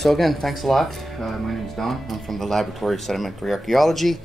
so again, thanks a lot. Uh, my name is Don. I'm from the Laboratory of Sedimentary Archaeology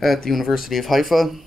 at the University of Haifa.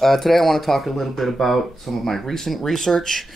Uh, today I want to talk a little bit about some of my recent research.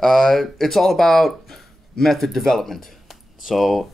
Uh, it's all about method development. So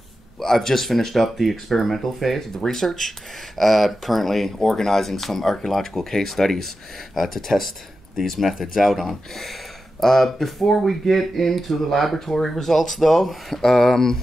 I've just finished up the experimental phase of the research, uh, currently organizing some archaeological case studies uh, to test these methods out on. Uh, before we get into the laboratory results, though, um,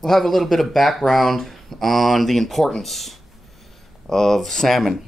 we'll have a little bit of background on the importance of salmon.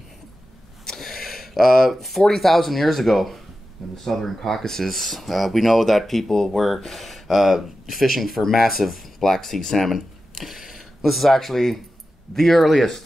Uh, 40,000 years ago in the southern Caucasus, uh, we know that people were uh, fishing for massive Black Sea salmon. This is actually the earliest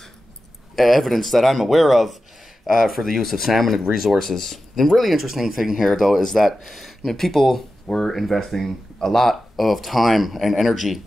evidence that I'm aware of uh, for the use of salmon resources. The really interesting thing here, though, is that I mean, people were investing a lot of time and energy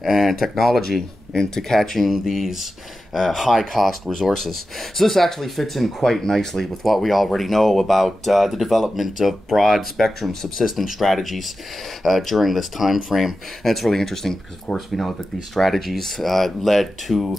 and technology into catching these uh, high cost resources. So this actually fits in quite nicely with what we already know about uh, the development of broad spectrum subsistence strategies uh, during this time frame. And it's really interesting because of course we know that these strategies uh, led to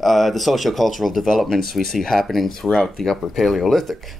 uh, the sociocultural developments we see happening throughout the Upper Paleolithic.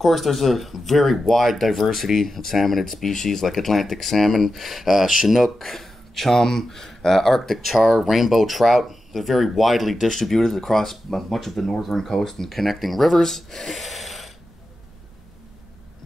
Course, there's a very wide diversity of salmonid species like Atlantic salmon, uh, Chinook, chum, uh, Arctic char, rainbow trout. They're very widely distributed across much of the northern coast and connecting rivers.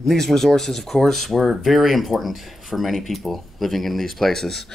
These resources, of course, were very important for many people living in these places.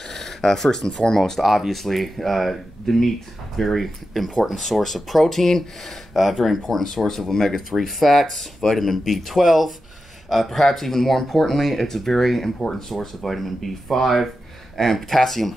Uh, first and foremost, obviously, uh, the meat, very important source of protein, uh, very important source of omega 3 fats, vitamin B12. Uh, perhaps even more importantly, it's a very important source of vitamin B5 and potassium,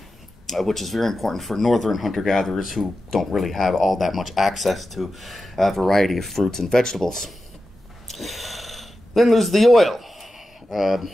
uh, which is very important for northern hunter gatherers who don't really have all that much access to a variety of fruits and vegetables. Then there's the oil. Uh,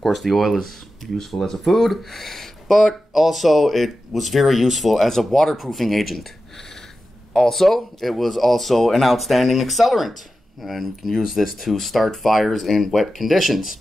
of course, the oil is useful as a food, but also it was very useful as a waterproofing agent. Also, it was also an outstanding accelerant, and you can use this to start fires in wet conditions.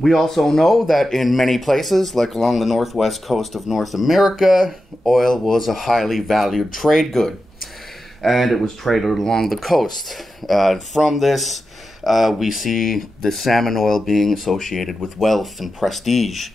We also know that in many places, like along the northwest coast of North America, oil was a highly valued trade good and it was traded along the coast. Uh, from this, uh, we see the salmon oil being associated with wealth and prestige.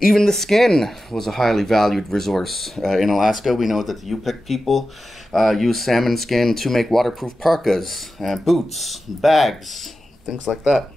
Even the skin was a highly valued resource. Uh, in Alaska, we know that the Yupik people uh, use salmon skin to make waterproof parkas, uh, boots, bags, things like that.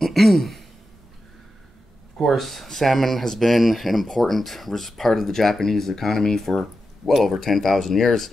of course, salmon has been an important part of the Japanese economy for well over 10,000 years.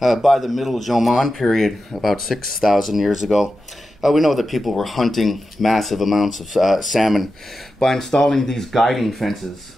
Uh, by the middle Jomon period, about 6,000 years ago, uh, we know that people were hunting massive amounts of uh, salmon by installing these guiding fences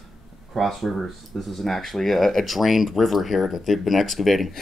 across rivers. This is an actually a, a, drained river here that they've been excavating.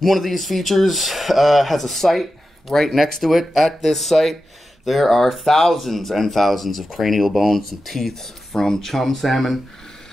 One of these features uh, has a site right next to it. At this site, there are thousands and thousands of cranial bones and teeth from chum salmon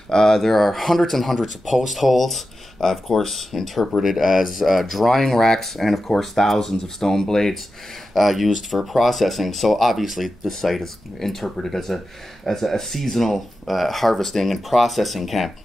uh, there are hundreds and hundreds of post holes, of course, interpreted as uh, drying racks, and of course, thousands of stone blades uh, used for processing. So obviously, the site is interpreted as a as a, seasonal uh, harvesting and processing camp.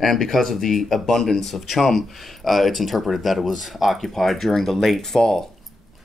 And because of the abundance of chum, it's interpreted that it was occupied during the late fall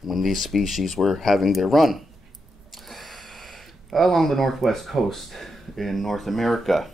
when these species were having their run. Along the northwest coast in North America,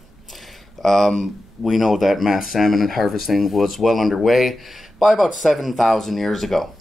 um, we know that mass salmon harvesting was well underway by about 7,000 years ago.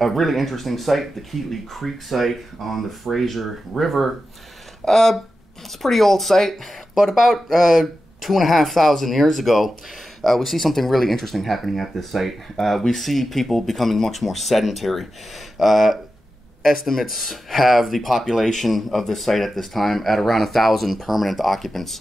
A really interesting site, the Keatley Creek site on the Fraser River. Uh, it's a pretty old site, but about uh, two and a half thousand years ago, uh, we see something really interesting happening at this site. Uh, we see people becoming much more sedentary. Estimates have the population of this site at this time at around a thousand permanent occupants,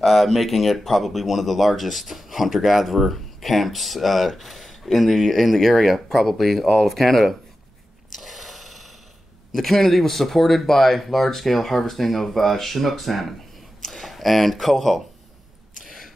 uh, making it probably one of the largest hunter-gatherer camps uh, in the in the area, probably all of Canada. The community was supported by large-scale harvesting of uh, Chinook salmon and coho.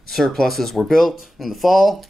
Surpluses were built in the fall.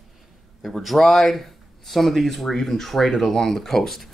They were dried. Some of these were even traded along the coast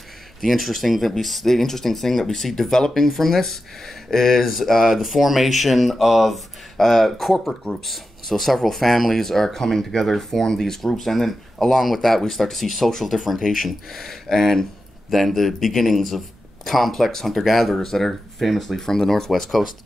The interesting that we the interesting thing that we see developing from this is uh, the formation of uh, corporate groups. So several families are coming together to form these groups, and then along with that, we start to see social differentiation, and then the beginnings of complex hunter gatherers that are famously from the northwest coast.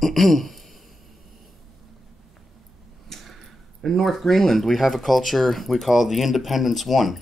In North Greenland, we have a culture we call the Independence One.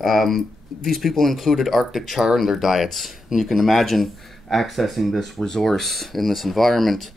Um, these people included Arctic char in their diets, and you can imagine accessing this resource in this environment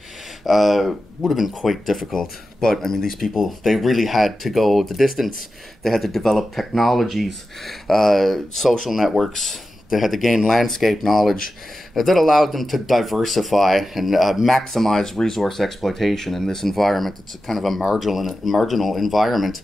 uh, would have been quite difficult. But I mean, these people, they really had to go the distance. They had to develop technologies, uh, social networks, they had to gain landscape knowledge that allowed them to diversify and uh, maximize resource exploitation in this environment. It's kind of a marginal, marginal environment.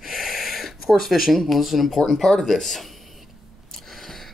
Of course, fishing was an important part of this.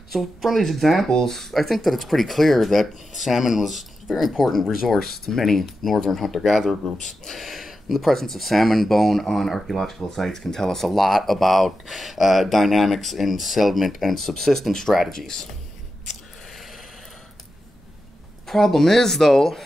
So, from these examples, I think that it's pretty clear that salmon was a very important resource to many northern hunter gatherer groups. And the presence of salmon bone on archaeological sites can tell us a lot about uh, dynamics in settlement and subsistence strategies. Problem is, though,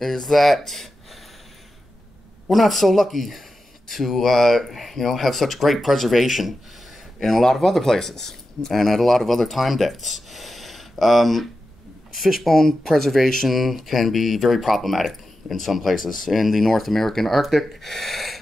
is that we're not so lucky to, uh, you know, have such great preservation in a lot of other places and at a lot of other time depths. Um, fishbone preservation can be very problematic in some places. In the North American Arctic,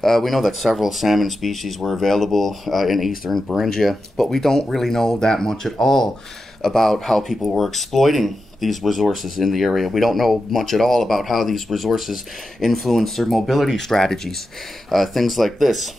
uh, we know that several salmon species were available uh, in eastern Beringia, but we don't really know that much at all about how people were exploiting these resources in the area. We don't know much at all about how these resources influence their mobility strategies, uh, things like this.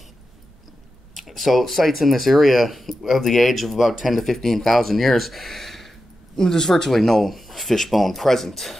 So sites in this area of the age of about 10 to 15,000 years, there's virtually no fish bone present.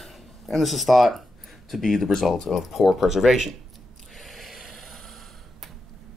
And this is thought to be the result of poor preservation.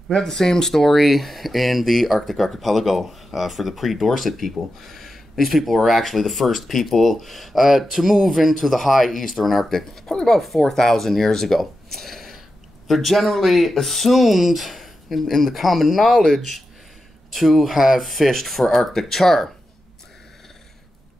We have the same story in the Arctic archipelago uh, for the pre-Dorset people. These people were actually the first people uh, to move into the high eastern Arctic, probably about 4,000 years ago. They're generally assumed in, in the common knowledge to have fished for Arctic char.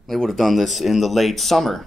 They would have done this in the late summer.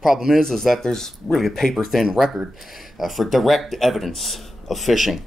Problem is, is that there's really a paper-thin record uh, for direct evidence of fishing.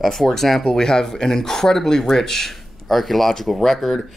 Uh, for example, we have an incredibly rich archaeological record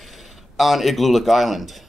on Igloolik Island.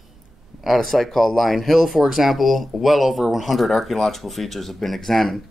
At a site called Lyon Hill, for example, well over 100 archaeological features have been examined.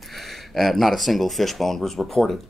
Uh, not a single fish bone was reported.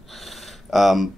Um,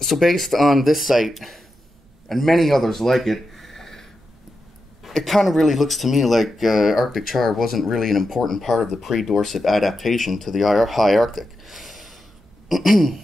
so, based on this site and many others like it, it kind of really looks to me like uh, Arctic char wasn't really an important part of the pre Dorset adaptation to the high Arctic. the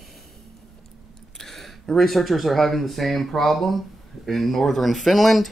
researchers are having the same problem in northern Finland.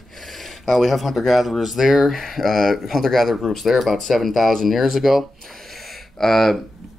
Uh, we have hunter gatherers there, uh, hunter gatherer groups there about 7,000 years ago.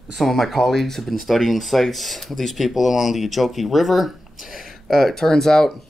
Some of my colleagues have been studying sites of these people along the Joki River. Uh, it turns out,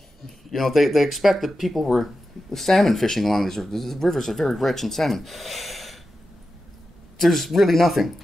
you know, they, they expect that people were salmon fishing along these rivers. The rivers are very rich in salmon. There's really nothing.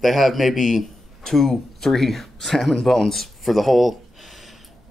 They have maybe two, three salmon bones for the whole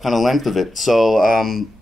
kind of length of it. So um,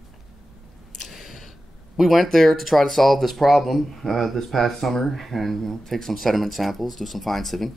we went there to try to solve this problem uh, this past summer and you know, take some sediment samples, do some fine sieving,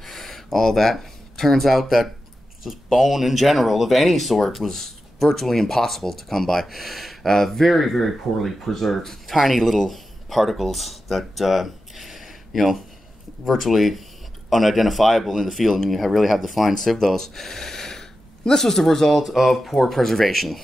all that. Turns out that just bone in general of any sort was virtually impossible to come by. Uh, very, very poorly preserved, tiny little particles that, uh, you know, virtually unidentifiable in the field. I mean, you really have to fine sieve those. And this was the result of poor preservation.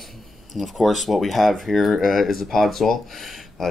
And of course, what we have here uh, is uh,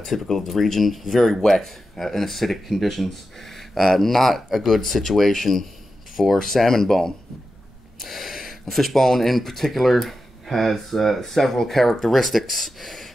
typical of the region, very wet uh, and acidic conditions. Uh, not a good situation for salmon bone. fish bone in particular has uh, several characteristics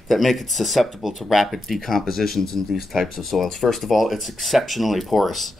that make it susceptible to rapid decompositions in these types of soils. First of all, it's exceptionally porous,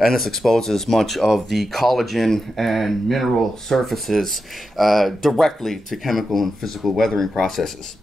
and this exposes much of the collagen and mineral surfaces uh, directly to chemical and physical weathering processes.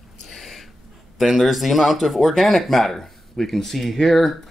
Then there's the amount of organic matter. We can see here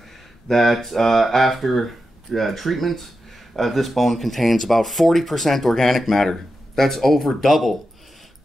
that uh, after uh, treatment, uh, this bone contains about 40% organic matter. That's over double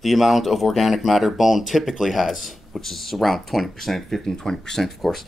the amount of organic matter bone typically has which is around 20%, 15, 20%, of course.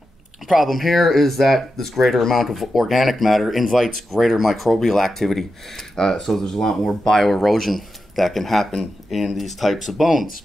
Problem here is that this greater amount of organic matter invites greater microbial activity. Uh, so there's a lot more bioerosion that can happen in these types of bones.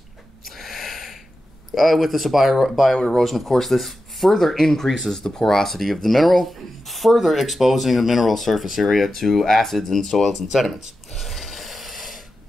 Uh, with this bio- bioerosion, of course, this further increases the porosity of the mineral, further exposing the mineral surface area to acids and soils and sediments.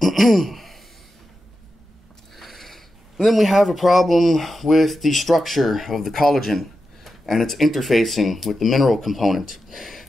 and then we have a problem with the structure of the collagen and its interfacing with the mineral component.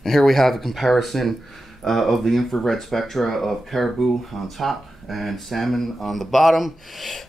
And here we have a comparison uh, of the infrared spectra of caribou on top and salmon on the bottom.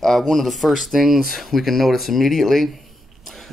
Uh, one of the first things we can notice immediately,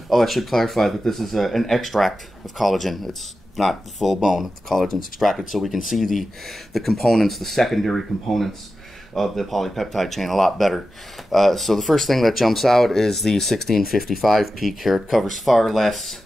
oh, I should clarify that this is a, an extract of collagen. It's not the full bone, the collagen's extracted so we can see the, the components, the secondary components of the polypeptide chain a lot better. Uh, so the first thing that jumps out is the 1655 peak here. It covers far less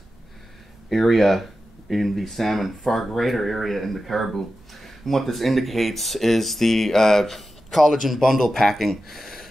area in the salmon, far greater area in the caribou. And what this indicates is the uh, collagen bundle packing.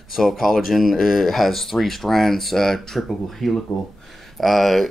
So collagen uh, has three strands, uh, triple helical. Uh,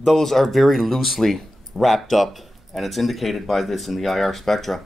those are very loosely wrapped up, and it's indicated by this in the IR spectra.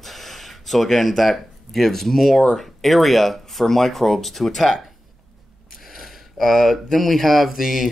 So again, that gives more area for microbes to attack. Uh, then we have the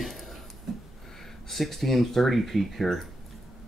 1630 peak here.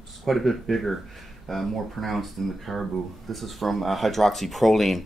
It's quite a bit bigger uh, more pronounced in the caribou. This is from uh, hydroxyproline.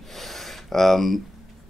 Um,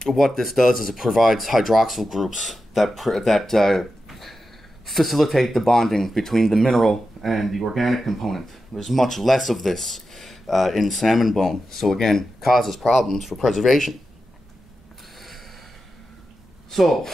what this does is it provides hydroxyl groups that that uh, facilitate the bonding between the mineral and the organic component. There's much less of this uh, in salmon bone, so again, causes problems for preservation. So,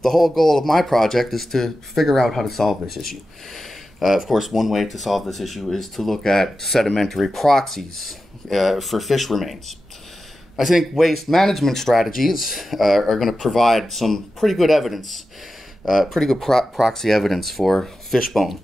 the whole goal of my project is to figure out how to solve this issue. Uh, of course, one way to solve this issue is to look at sedimentary proxies uh, for fish remains. I think waste management strategies uh, are going to provide some pretty good evidence, uh, pretty good pro proxy evidence for fish bone.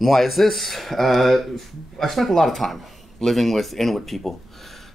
And why is this? Uh, I spent a lot of time living with Inuit people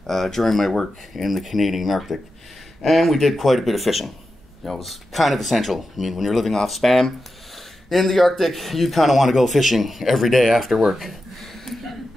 uh, during my work in the Canadian Arctic, and we did quite a bit of fishing. You know, it was kind of essential. I mean, when you're living off spam, in the Arctic, you kind of want to go fishing every day after work.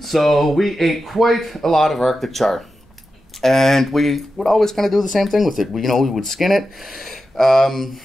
So we ate quite a lot of Arctic char. And we would always kind of do the same thing with it. We, you know, we would skin it, um,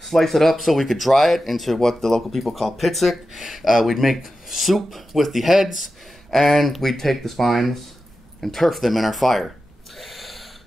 slice it up so we could dry it into what the local people call pitsik. Uh, we'd make soup with the heads, and we'd take the spines and turf them in our fire.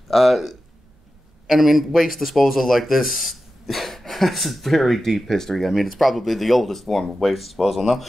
Uh, and I mean, waste disposal like this this is very deep history. I mean, it's probably the oldest form of waste disposal, no?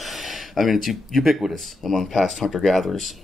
I mean, it's ubiquitous among past hunter gatherers.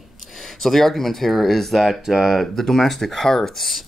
So the argument here is that uh, the domestic hearths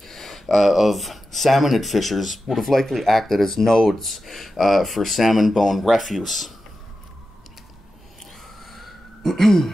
uh, of salmonid fishers would have likely acted as nodes uh, for salmon bone refuse.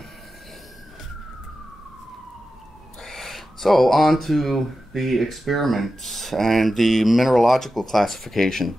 so, on to the experiments and the mineralogical classification.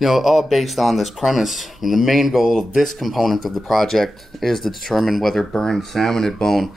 You know, all based on this premise, and the main goal of this component of the project is to determine whether burned salmonid bone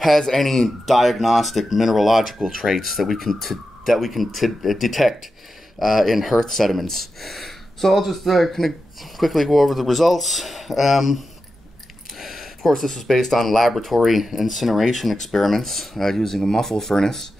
has any diagnostic mineralogical traits that we can that we can detect uh, in hearth sediments. So I'll just uh, kind of quickly go over the results. Um, of course, this was based on laboratory incineration experiments uh, using a muffle furnace.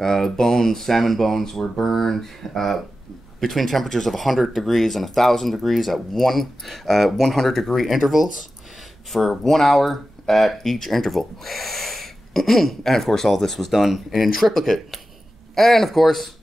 Uh, bones, salmon bones, were burned uh, between temperatures of 100 degrees and 1,000 degrees at one, uh, 100 degree intervals for one hour at each interval. and of course, all this was done in triplicate. And of course,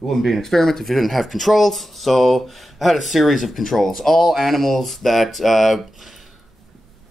it wouldn't be an experiment if you didn't have controls. So I had a series of controls, all animals that uh,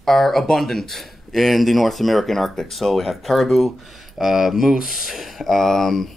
are abundant in the North American Arctic. So we have caribou, uh, moose, um,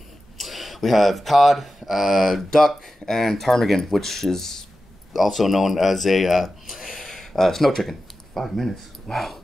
we have cod, uh, duck, and ptarmigan, which is also known as a uh, uh, snow chicken. Five minutes. Wow.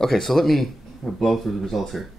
Okay, so let me blow through the results here.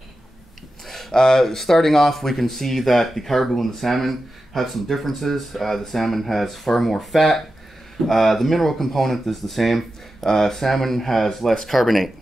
Uh, starting off, we can see that the caribou and the salmon have some differences. Uh, the salmon has far more fat. Uh, the mineral component is the same. Uh, salmon has less carbonate.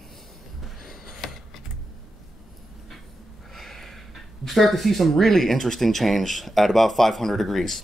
We start to see some really interesting change at about 500 degrees.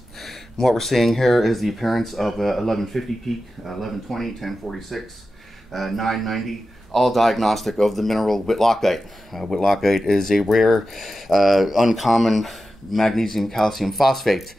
And what we're seeing here is the appearance of a 1150 peak, uh, 1120, 1046, uh, 990, all diagnostic of the mineral whitlockite. Uh, Whitlockite is a rare, uh, uncommon magnesium calcium phosphate.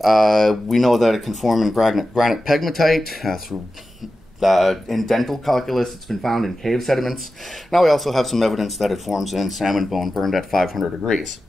Uh, we know that it can form in granite, granite pegmatite uh, through uh, in dental calculus, it's been found in cave sediments. Now we also have some evidence that it forms in salmon bone burned at 500 degrees.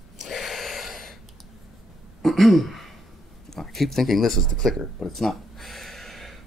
I keep thinking this is the clicker, but it's not.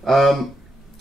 Um,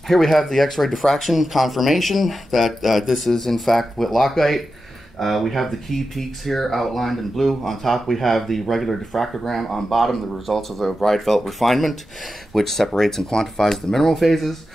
here we have the X-ray diffraction confirmation that uh, this is in fact whitlockite. Uh, we have the key peaks here outlined in blue. On top we have the regular diffractogram. On bottom the results of the Rietveld refinement, which separates and quantifies the mineral phases.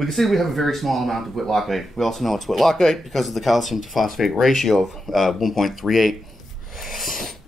We can see we have a very small amount of whitlockite. We also know it's whitlockite because of the calcium to phosphate ratio of uh, 1.38.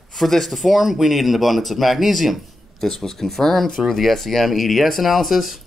For this to form, we need an abundance of magnesium. This was confirmed through the SEM EDS analysis.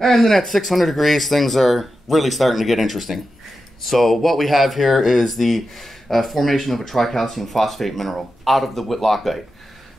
And then at 600 degrees, things are really starting to get interesting. So what we have here is the uh, formation of a tricalcium phosphate mineral out of the whitlockite.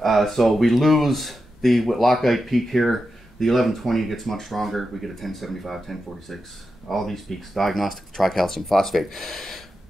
Uh, so we lose the whitlockite peak here, the 1120 gets much stronger. We get a 1075, 1046. All these peaks, diagnostic tricalcium phosphate.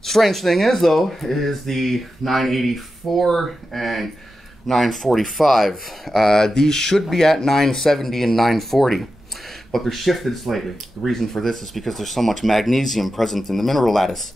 Strange thing is, though, is the 984 and 945. Uh, these should be at 970 and 940, but they're shifted slightly. The reason for this is because there's so much magnesium present in the mineral lattice.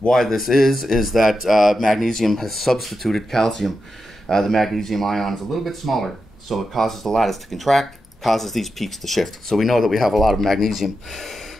Why this is, is that uh, magnesium has substituted calcium. Uh, the magnesium ion is a little bit smaller so it causes the lattice to contract, causes these peaks to shift. So we know that we have a lot of magnesium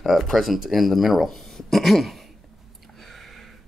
uh, present in the mineral. Here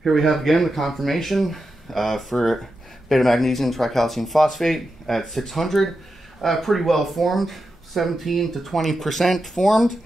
we have again the confirmation uh, for beta magnesium tricalcium phosphate at 600. Uh, pretty well formed, 17 to 20% formed.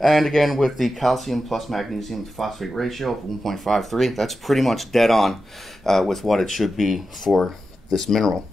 And again, with the calcium plus magnesium to phosphate ratio of 1.53, that's pretty much dead on uh, with what it should be for this mineral.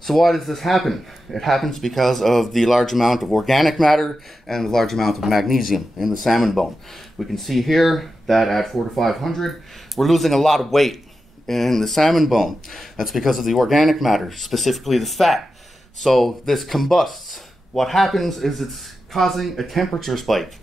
So why does this happen? It happens because of the large amount of organic matter and the large amount of magnesium in the salmon bone. We can see here that at 4 to 500, we're losing a lot of weight in the salmon bone. That's because of the organic matter, specifically the fat. So this combusts. What happens is it's causing a temperature spike.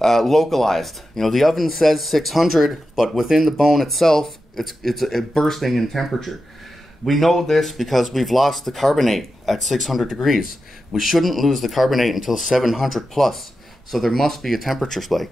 Uh, localized. You know, the oven says 600, but within the bone itself, it's, it's a, a bursting in temperature. We know this because we've lost the carbonate at 600 degrees. We shouldn't lose the carbonate until 700 plus, so there must be a temperature spike.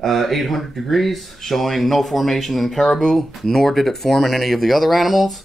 uh, 800 degrees, showing no formation in caribou, nor did it form in any of the other animals,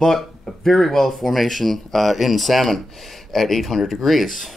but a very well formation uh, in salmon at 800 degrees.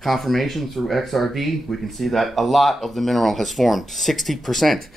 Confirmation through XRD, we can see that a lot of the mineral has formed, 60%.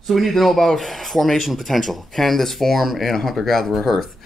So we need to know about formation potential. Can this form in a hunter-gatherer hearth?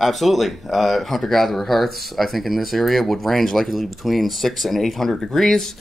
Absolutely. Uh, hunter-gatherer hearths, I think in this area, would range likely between 6 and 800 degrees.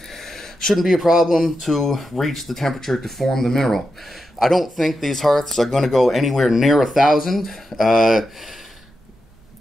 Shouldn't be a problem to reach the temperature to form the mineral. I don't think these hearths are going to go anywhere near a thousand. Uh,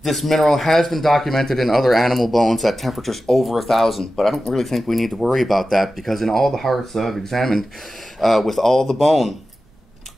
this mineral has been documented in other animal bones at temperatures over a thousand, but I don't really think we need to worry about that because in all the hearts I've examined uh, with all the bone,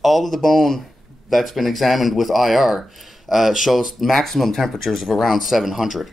all of the bone that's been examined with IR uh, shows maximum temperatures of around 700.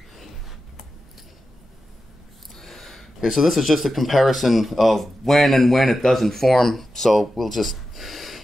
Okay, so this is just a comparison of when and when it doesn't form, so we'll just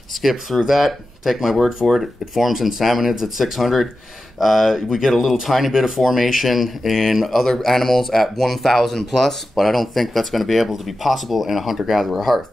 skip through that. Take my word for it, it forms in salmonids at 600. Uh, we get a little tiny bit of formation in other animals at 1,000 plus, but I don't think that's going to be able to be possible in a hunter-gatherer hearth.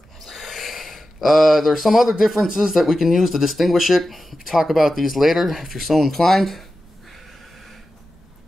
Uh, there are some other differences that we can use to distinguish it. We can talk about these later if you're so inclined.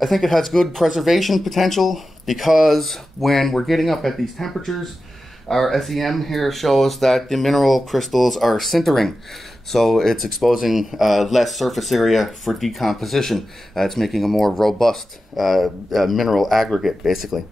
I think it has good preservation potential because when we're getting up at these temperatures, our SEM here shows that the mineral crystals are sintering. So it's exposing uh, less surface area for decomposition. Uh, it's making a more robust uh, uh, mineral aggregate, basically.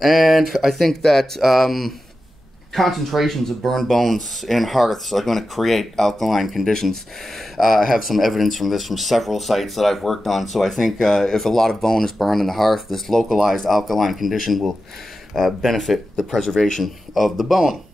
And I think that um, concentrations of burned bones in hearths are going to create alkaline conditions. Uh, I have some evidence from this from several sites that I've worked on, so I think uh, if a lot of bone is burned in the hearth, this localized alkaline condition will uh, benefit the preservation of the bone.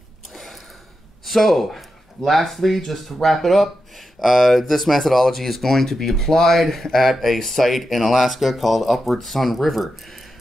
So, lastly, just to wrap it up, uh, this methodology is going to be applied at a site in Alaska called Upward Sun River.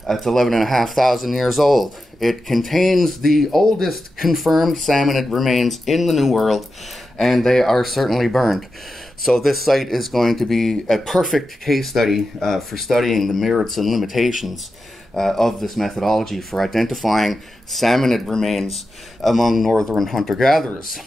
It's 11,500 years old. It contains the oldest confirmed salmonid remains in the New World, and they are certainly burned. So this site is going to be a perfect case study uh, for studying the merits and limitations uh, of this methodology for identifying salmonid remains among northern hunter-gatherers.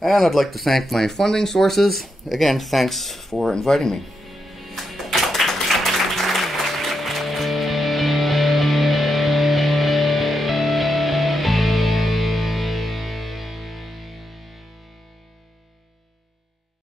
And I'd like to thank my funding sources. Again, thanks for inviting me.